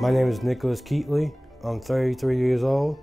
My name is Nicholas Keetley. I'm 33 years old.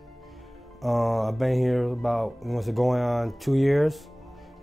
Uh, I've been here about, what's going on, two years,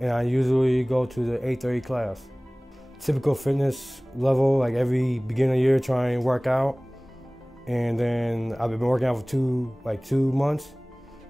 and I usually go to the 8:30 class. Typical fitness level, like every beginning of year, try and work out, and then I've been working out for two, like two months.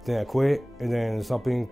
Then I quit, and then something.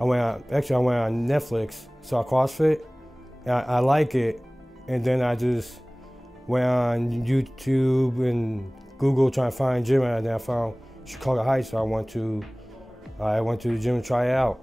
I went on, actually I went on Netflix, saw CrossFit, I, I like it, and then I just went on YouTube and Google trying to find gym, and then I found Chicago Heights. So I went to, I went to the gym to try it out.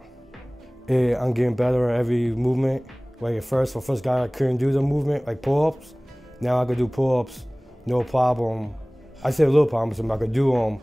Yeah, I'm getting better at every movement. Like at first, for first guy, I couldn't do the movement, like pull-ups. Now I can do pull-ups, no problem. I say a little problem, but I could do them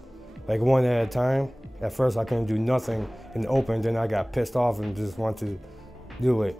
like one at a time. At first, I couldn't do nothing in the open. Then I got pissed off and just wanted to do it.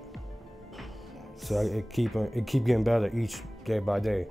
So it keep it keep getting better each day by day.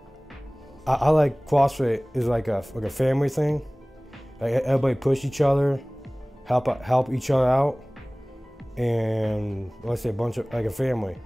I, I like CrossFit is like a like a family thing. Like everybody push each other, help help each other out, and let's say a bunch of like a family.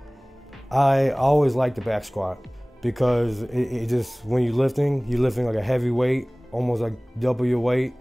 I always like the back squat because it, it just when you're lifting, you're lifting like a heavy weight, almost like double your weight,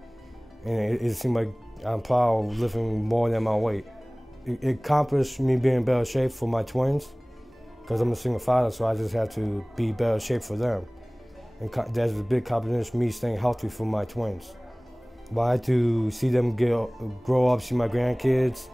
and it, it seems like I'm proud of lifting more than my weight. It, it accomplished me being in better shape for my twins because I'm a single father, so I just have to be better shape for them. And that's a big combination me staying healthy for my twins. But I had to see them get grow up, see my grandkids,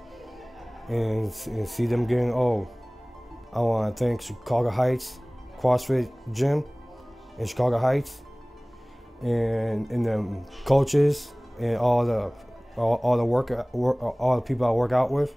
and, and see them getting old. I want to thank Chicago Heights CrossFit Gym in Chicago Heights, and and the coaches and all the all, all the work all the people I work out with.